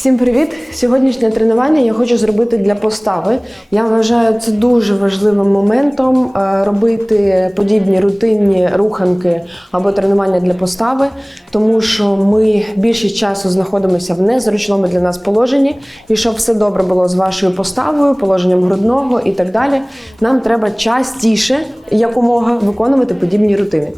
Всім привіт! Сьогоднішнє тренування я хочу зробити для постави. Я вважаю це дуже важливим моментом е, робити подібні рутинні руханки або тренування для постави, тому що ми більшість часу знаходимося в незручному для нас положенні, і щоб все добре було з вашою поставою, положенням грудного і так далі. Нам треба частіше якомога виконувати подібні рутини.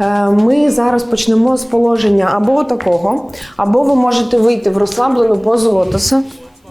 Е, Ми зараз почнемо з положення або такого, або ви можете вийти в розслаблену позу лотоса,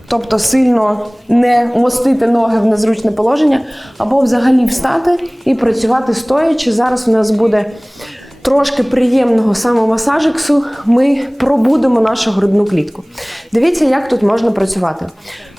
тобто сильно не мостити ноги в незручне положення, або взагалі встати і працювати стоячи. Зараз у нас буде трошки приємного самомасажиксу. Ми пробудемо нашу грудну клітку. Дивіться, як тут можна працювати.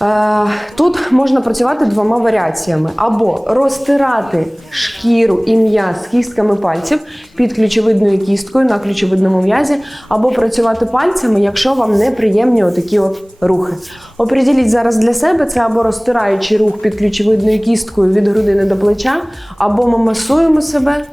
Е, Тут можна працювати двома варіаціями: або розтирати шкіру і м'яз кістками пальців під ключовидною кісткою на ключовидному м'язі, або працювати пальцями, якщо вам неприємні отакі от рухи. Оприділіть зараз для себе це або розтираючий рух під ключовидною кісткою від грудини до плеча, або ми масуємо себе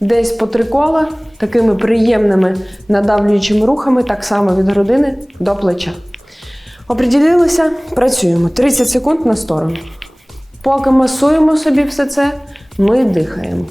десь по три кола такими приємними надавлюючими рухами, так само від грудини до плеча. Оприділилися, працюємо 30 секунд на сторону. Поки масуємо собі все це, ми дихаємо.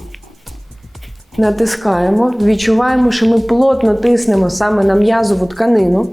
Натискаємо, відчуваємо, що ми плотно тиснемо саме на м'язову тканину.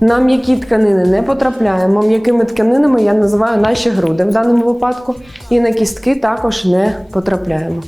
На м'які тканини не потрапляємо. М'якими тканинами я називаю наші груди в даному випадку. І на кістки також не потрапляємо.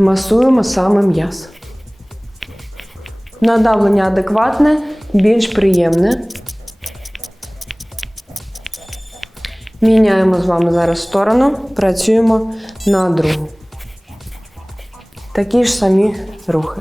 Масуємо саме м'ясо. Надавлення адекватне, більш приємне. Міняємо з вами зараз сторону, працюємо на другу. Такі ж самі рухи.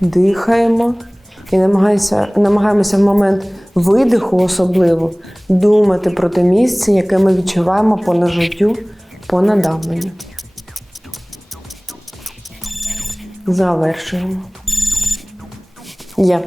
Дихаємо і намагаємося, намагаємося в момент видиху особливо думати про те місце, яке ми відчуваємо по нажиттю, по надавленню. Завершуємо. Є.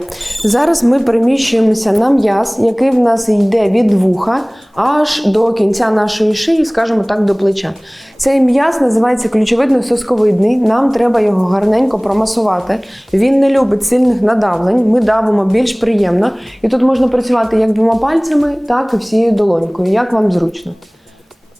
Зараз ми переміщуємося на м'яз, який в нас йде від вуха аж до кінця нашої шиї, скажімо так, до плеча. Цей м'яз називається ключовидно-сосковидний. Нам треба його гарненько промасувати. Він не любить сильних надавлень. Ми давимо більш приємно. І тут можна працювати як двома пальцями, так і всією долонькою, як вам зручно.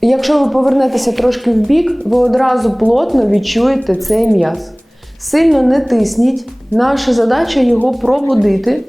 Якщо ви повернетеся трошки в бік, ви одразу плотно відчуєте цей м'яз. Сильно не тисніть. Наша задача його пробудити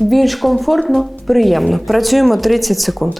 більш комфортно, приємно. Працюємо 30 секунд.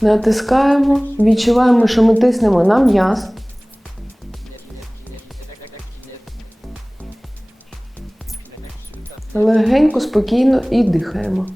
Натискаємо, відчуваємо, що ми тиснемо на м'яз. Легенько, спокійно і дихаємо.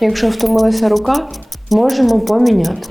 Якщо втомилася рука, можемо поміняти.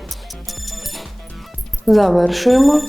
Завершуємо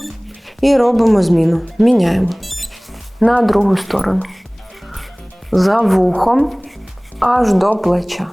і робимо зміну. Міняємо. На другу сторону. За вухом аж до плеча.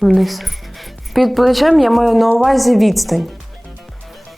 Вниз. Під плечем я маю на увазі відстань.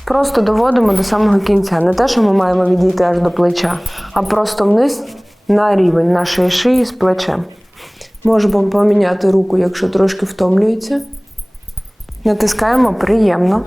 Просто доводимо до самого кінця. Не те, що ми маємо відійти аж до плеча, а просто вниз на рівень нашої шиї з плечем. Можемо поміняти руку, якщо трошки втомлюється. Натискаємо приємно.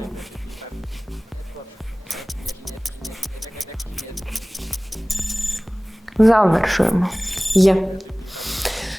Завершуємо. Є.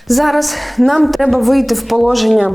Зараз нам треба вийти в положення.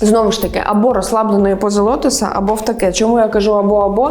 Знову ж таки, або розслабленої пози лотоса, або в таке. Чому я кажу або-або?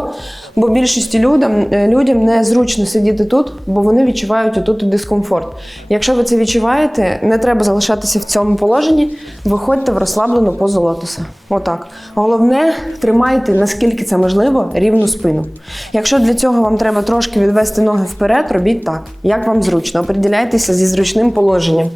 Бо більшості людям, е, людям незручно сидіти тут, бо вони відчувають отут дискомфорт. Якщо ви це відчуваєте, не треба залишатися в цьому положенні, виходьте в розслаблену позу лотоса. Отак. Головне, тримайте, наскільки це можливо, рівну спину. Якщо для цього вам треба трошки відвести ноги вперед, робіть так, як вам зручно. Оприділяйтеся зі зручним положенням.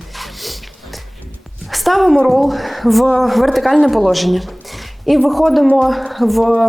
Ставимо рол в вертикальне положення і виходимо в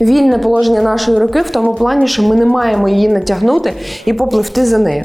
вільне положення нашої руки в тому плані, що ми не маємо її натягнути і попливти за нею.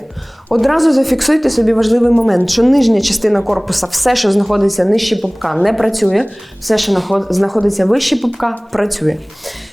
Одразу зафіксуйте собі важливий момент, що нижня частина корпуса, все, що знаходиться нижче пупка, не працює, все, що знаходиться вище пупка, працює.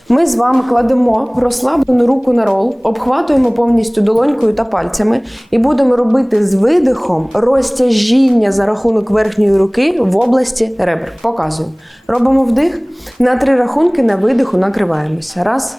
Ми з вами кладемо розслаблену руку на рол, обхватуємо повністю долонькою та пальцями і будемо робити з видихом розтяжіння за рахунок верхньої руки в області ребер. Показую. Робимо вдих. На три рахунки на видиху накриваємося. Раз,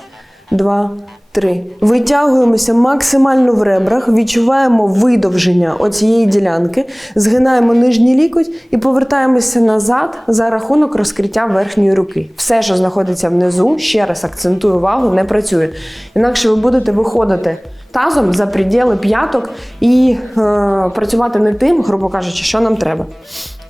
два, три. Витягуємося максимально в ребрах, відчуваємо видовження оцієї ділянки, згинаємо нижній лікоть і повертаємося назад за рахунок розкриття верхньої руки. Все, що знаходиться внизу, ще раз акцентую увагу, не працює. Інакше ви будете виходити тазом за приділи п'яток і е, працювати не тим, грубо кажучи, що нам треба.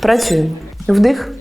Працюємо. Вдих,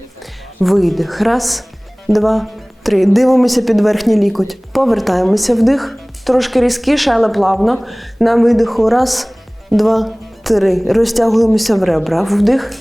видих. Раз, два, три. Дивимося під верхній лікоть. Повертаємося вдих. Трошки різкіше, але плавно. На видиху. Раз, два, три. Розтягуємося в ребра. Вдих.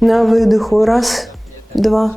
На видиху. Раз, два,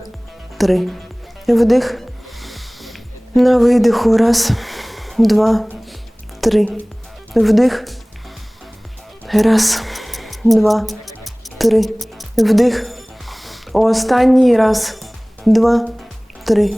три. Вдих. На видиху. Раз, два, три. Вдих. Раз, два, три. Вдих. Останній раз, два, три.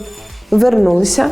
Вернулися.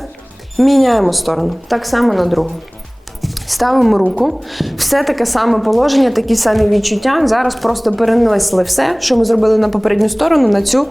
Міняємо сторону. Так само на другу. Ставимо руку. Все таке саме положення, такі самі відчуття. Зараз просто перенесли все, що ми зробили на попередню сторону, на цю,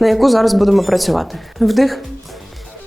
на яку зараз будемо працювати. Вдих.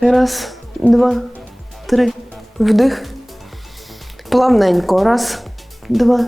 Раз, два, три. Вдих. Плавненько. Раз, два,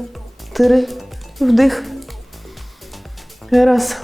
три. Вдих. Раз,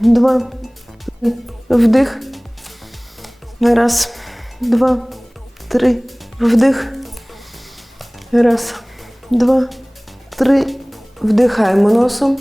два, три. Вдих. Раз, два, три. Вдих. Раз, два, три. Вдихаємо носом.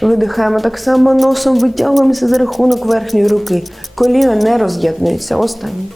Видихаємо так само носом, витягуємося за рахунок верхньої руки. Коліна не роз'єднуються. Останній.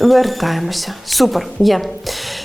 Вертаємося. Супер, є.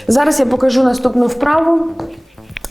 Зараз я покажу наступну вправу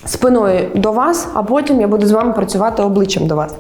спиною до вас, а потім я буду з вами працювати обличчям до вас.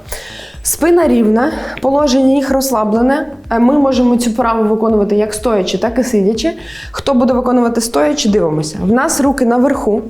Спина рівна, положення ніг розслаблене. Е, Ми можемо цю вправу виконувати як стоячи, так і сидячи. Хто буде виконувати стоячи, дивимося. В нас руки наверху.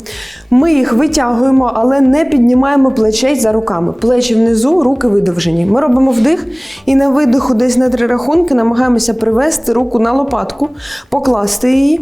Ми їх витягуємо, але не піднімаємо плечей за руками. Плечі внизу, руки видовжені. Ми робимо вдих і на видиху десь на три рахунки намагаємося привести руку на лопатку, покласти її.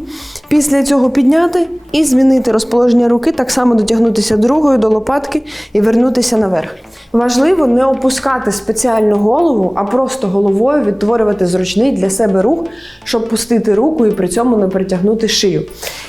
Після цього підняти і змінити розположення руки, так само дотягнутися другою до лопатки і вернутися наверх. Важливо не опускати спеціально голову, а просто головою відтворювати зручний для себе рух, щоб пустити руку і при цьому не притягнути шию.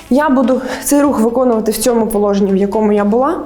Я буду цей рух виконувати в цьому положенні, в якому я була.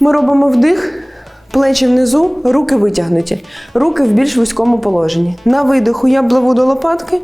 Ми робимо вдих, плечі внизу, руки витягнуті, руки в більш вузькому положенні. На видиху я пливу до лопатки,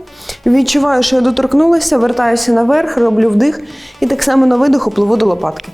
відчуваю, що я доторкнулася, вертаюся наверх, роблю вдих і так само на видиху пливу до лопатки.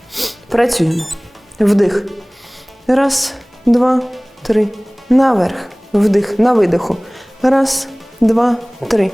Працюємо. Вдих. Раз, два, три. Наверх. Вдих. На видиху. Раз, два, три.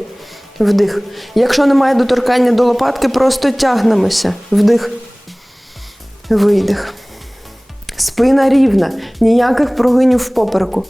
Вдих. Якщо немає доторкання до лопатки, просто тягнемося. Вдих. Видих. Спина рівна. Ніяких прогинів в попереку.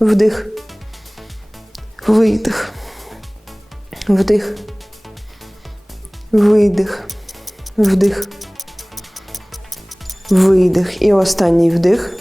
Вдих. Видих. Вдих. Видих. Вдих. Видих. І останній вдих.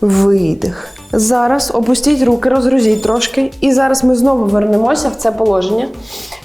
Видих. Зараз опустіть руки, розгрузіть трошки. І зараз ми знову вернемося в це положення,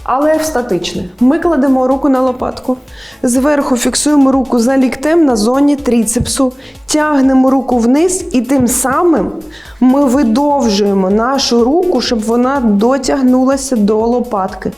але в статичне. Ми кладемо руку на лопатку. Зверху фіксуємо руку за ліктем на зоні тріцепсу, тягнемо руку вниз, і тим самим ми видовжуємо нашу руку, щоб вона дотягнулася до лопатки.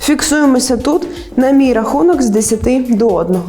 Фіксуємося тут на мій рахунок з 10 до 1.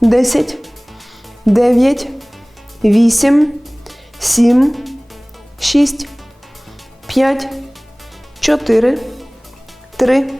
10, 9, 8, 7, 6, 5, 4, 3,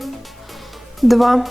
2,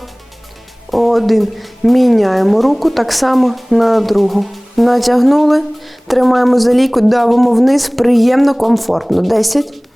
1. Міняємо руку так само на другу. Натягнули, тримаємо за лікоть, давимо вниз, приємно, комфортно. 10,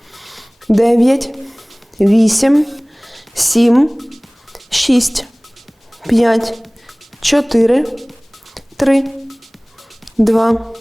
9, 8, 7, 6, 5, 4, 3, 2,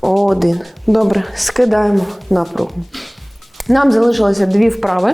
один. Добре, скидаємо напругу. Нам залишилося дві вправи.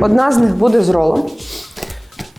Одна з них буде з ролом.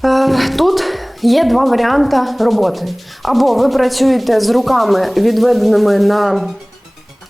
Е, Тут є два варіанти роботи. Або ви працюєте з руками, відведеними на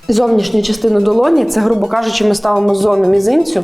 зовнішню частину долоні, це, грубо кажучи, ми ставимо зону мізинцю,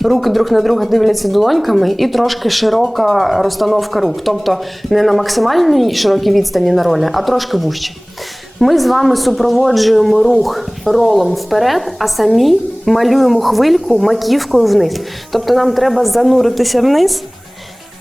руки друг на друга дивляться долоньками і трошки широка розстановка рук. Тобто не на максимальній широкій відстані на ролі, а трошки вужче. Ми з вами супроводжуємо рух ролом вперед, а самі малюємо хвильку маківкою вниз. Тобто нам треба зануритися вниз,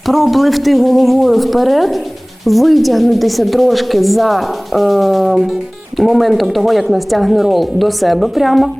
пропливти головою вперед, витягнутися трошки за е, моментом того, як нас тягне рол до себе прямо,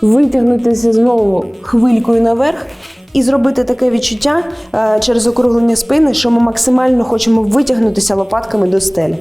витягнутися знову хвилькою наверх. І зробити таке відчуття е, через округлення спини, що ми максимально хочемо витягнутися лопатками до стелі.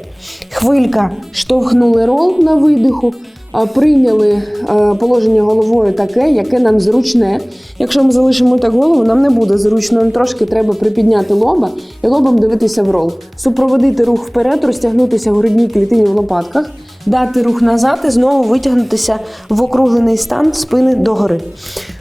Хвилька штовхнули рол на видиху, прийняли е, положення головою таке, яке нам зручне. Якщо ми залишимо так голову, нам не буде зручно. Нам трошки треба припідняти лоба і лобом дивитися в рол. Супроводити рух вперед, розтягнутися в грудній клітині в лопатках, дати рух назад і знову витягнутися в округлений стан спини догори.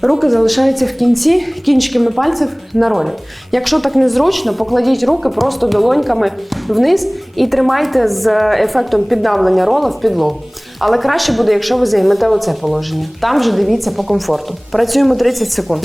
Руки залишаються в кінці кінчиками пальців на ролі. Якщо так незручно, покладіть руки просто долоньками вниз і тримайте з ефектом піддавлення рола в підлогу. Але краще буде, якщо ви займете оце положення. Там вже дивіться по комфорту. Працюємо 30 секунд.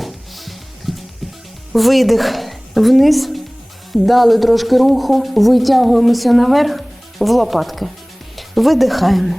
Видих вниз. Дали трошки руху, витягуємося наверх в лопатки. Видихаємо.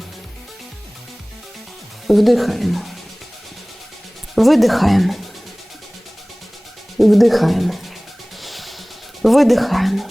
Вдихаємо. Видихаємо. Вдихаємо. Видихаємо.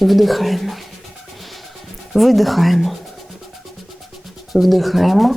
Вдихаємо. Видихаємо. Вдихаємо.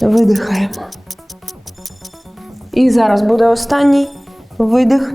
Видихаємо. І зараз буде останній видих.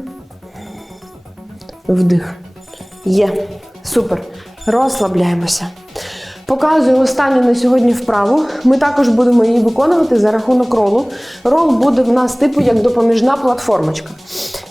Вдих. Є. Супер. Розслабляємося. Показую останню на сьогодні вправу. Ми також будемо її виконувати за рахунок ролу. Рол буде в нас типу як допоміжна платформочка.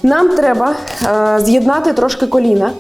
Нам треба е, з'єднати трошки коліна,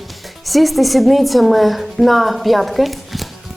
сісти сідницями на п'ятки,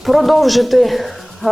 продовжити е,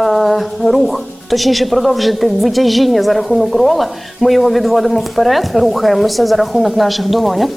рух, точніше, продовжити витяжіння за рахунок рола. Ми його відводимо вперед, рухаємося за рахунок наших долоньок.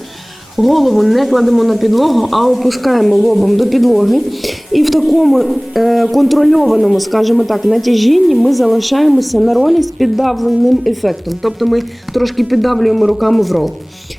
Голову не кладемо на підлогу, а опускаємо лобом до підлоги. І в такому е, контрольованому, скажімо так, натяжінні ми залишаємося на ролі з піддавленим ефектом. Тобто ми трошки піддавлюємо руками в рол.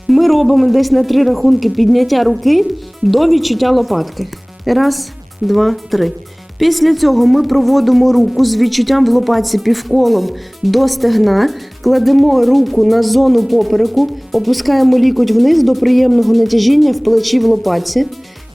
Ми робимо десь на три рахунки підняття руки до відчуття лопатки. Раз, два, три. Після цього ми проводимо руку з відчуттям в лопатці півколом до стегна, кладемо руку на зону попереку, опускаємо лікоть вниз до приємного натяжіння в плечі в лопатці,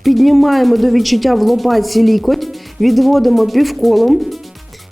піднімаємо до відчуття в лопатці лікоть, відводимо півколом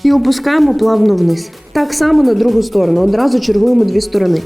і опускаємо плавно вниз. Так само на другу сторону. Одразу чергуємо дві сторони.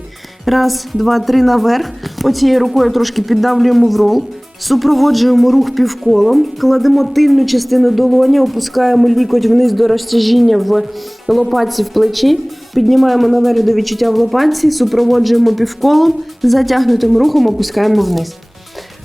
Раз, два, три наверх. Оцією рукою трошки піддавлюємо в рол. Супроводжуємо рух півколом, кладемо тильну частину долоні, опускаємо лікоть вниз до розтяжіння в лопатці в плечі, піднімаємо наверх до відчуття в лопатці, супроводжуємо півколом, затягнутим рухом опускаємо вниз.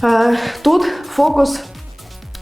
Е, Тут фокус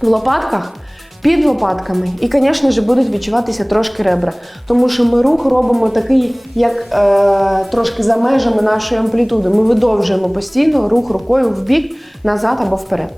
в лопатках, під лопатками, і, звісно ж, будуть відчуватися трошки ребра, тому що ми рух робимо такий, як е, трошки за межами нашої амплітуди. Ми видовжуємо постійно рух рукою в бік, назад або вперед.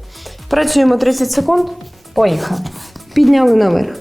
Працюємо 30 секунд. Поїхали. Підняли наверх.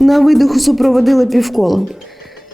На видиху супроводили півколом.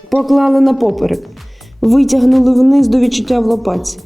Поклали на поперек. Витягнули вниз до відчуття в лопатці.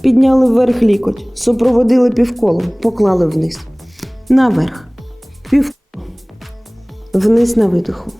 Підняли вверх лікоть. Супроводили півколом. Поклали вниз. Наверх. Півколом. Вниз на видиху.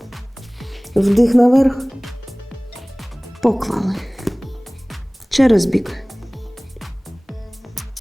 Вдих наверх. Поклали. Через бік.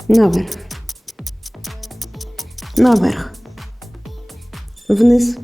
Наверх. Наверх. Вниз.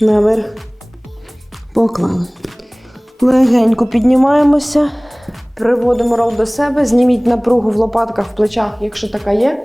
Наверх. Поклали. Легенько піднімаємося. Приводимо рол до себе. Зніміть напругу в лопатках, в плечах, якщо така є.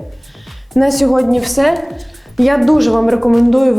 На сьогодні все. Я дуже вам рекомендую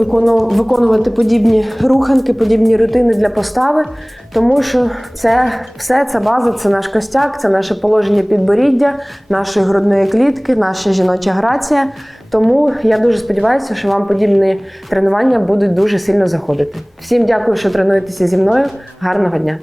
виконувати подібні руханки, подібні рутини для постави, тому що це все це база, це наш костяк, це наше положення підборіддя, нашої грудної клітки, наша жіноча грація. Тому я дуже сподіваюся, що вам подібні тренування будуть дуже сильно заходити. Всім дякую, що тренуєтеся зі мною. Гарного дня!